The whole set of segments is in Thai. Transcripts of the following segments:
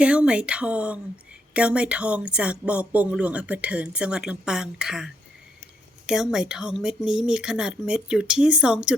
แก้วไหมทอง แก้วไหมทองจากบ่อปงหลวงอำเภอเถินจังหวัดลำปางค่ะ แก้วไหมทองเม็ดนี้มีขนาดเม็ดอยู่ที่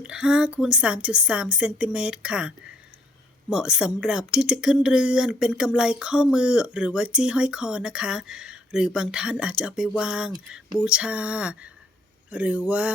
2.5คูณ3.3เซนติเมตรค่ะ เหมาะสำหรับที่จะขึ้นเรือนเป็นกำไลข้อมือหรือว่าจี้ห้อยคอนะคะ หรือบางท่านอาจจะเอาไปวาง บูชา หรือว่า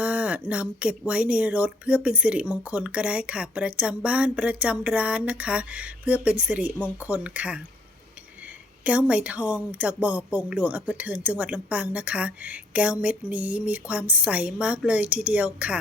นำเก็บไว้ในรถเพื่อเป็นสิริมงคลก็ได้ค่ะ ประจำบ้านประจำร้านนะคะ เพื่อเป็นสิริมงคลค่ะ แก้วไหมทองจากบ่อโป่งหลวงอำเภอเถินจังหวัดลำปางนะคะ แก้วเม็ดนี้มีความใสมากเลยทีเดียวค่ะ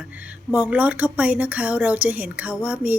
มองลอดเข้าไปนะคะ เราจะเห็นค่ะว่ามี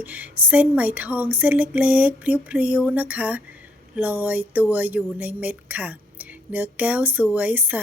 เส้นไหมทองเส้นเล็กๆ พริ้วๆนะคะ ลอยตัวอยู่ในเม็ดค่ะ เนื้อแก้วสวยใส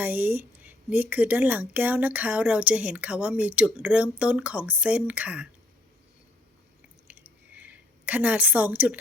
นี่คือด้านหลังแก้วนะคะ เราจะเห็นค่ะว่ามีจุดเริ่มต้นของเส้นค่ะ ขนาด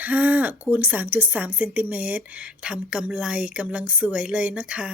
2.5 คูณ 3.3 เซนติเมตรทำกำไลกำลังสวยเลยนะคะ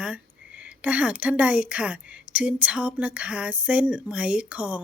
ถ้าหากท่านใดค่ะ ชื่นชอบนะคะ เส้นไหมของ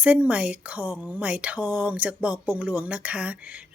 เส้นไหมของไหมทองจากบ่อปงหลวงนะคะ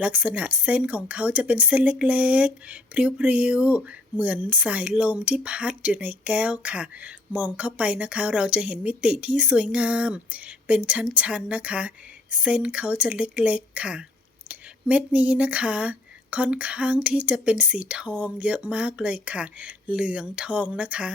ลักษณะเส้นของเขาจะเป็นเส้นเล็กๆ พริ้วๆ เหมือนสายลมที่พัดอยู่ในแก้วค่ะ มองเข้าไปนะคะเราจะเห็นมิติที่สวยงาม เป็นชั้นๆนะคะ เส้นเขาจะเล็กๆค่ะ เม็ดนี้นะคะ ค่อนข้างที่จะเป็นสีทองเยอะมากเลยค่ะ เหลืองทองนะคะ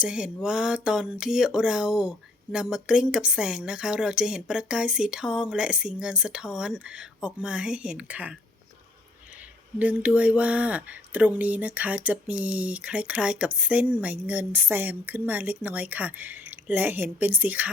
จะเห็นว่าตอนที่เรานำมากลิ้งกับแสงนะคะ เราจะเห็นประกายสีทองและสีเงินสะท้อนออกมาให้เห็นค่ะ เนื่องด้วยว่าตรงนี้นะคะจะมีคล้ายๆกับเส้นไหมเงินแซมขึ้นมาเล็กน้อยค่ะ และเห็นเป็นสีข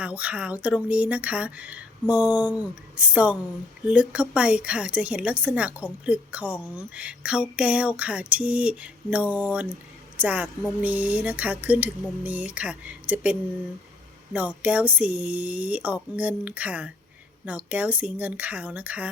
าวๆตรงนี้นะคะ มองส่องลึกเข้าไปค่ะ จะเห็นลักษณะของผลึกของข้าวแก้วค่ะที่นอนจากมุมนี้นะคะขึ้นถึงมุมนี้ค่ะ จะเป็นหน่อแก้วสีออกเงินค่ะ หน่อแก้วสีเงินขาวนะคะ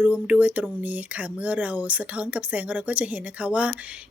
รวมด้วยตรงนี้ค่ะ เมื่อเราสะท้อนกับแสงเราก็จะเห็นนะคะว่า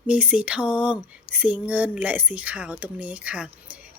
มีสีทอง สีเงินและสีขาวตรงนี้ค่ะ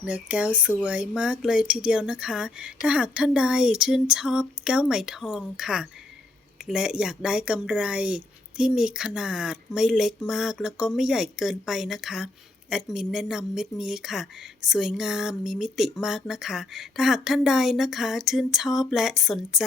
เนื้อแก้วสวยมากเลยทีเดียวนะคะ ถ้าหากท่านใดชื่นชอบแก้วไหมทองค่ะ และอยากได้กำไรที่มีขนาดไม่เล็กมากแล้วก็ไม่ใหญ่เกินไปนะคะ แอดมินแนะนำเม็ดนี้ค่ะ สวยงามมีมิติมากนะคะ ถ้าหากท่านใดนะคะชื่นชอบและสนใจ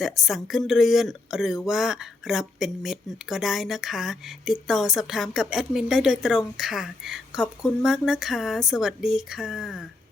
จะสั่งขึ้นเรือน หรือว่ารับเป็นเม็ดก็ได้นะคะ ติดต่อสอบถามกับแอดมินได้โดยตรงค่ะ ขอบคุณมากนะคะ สวัสดีค่ะ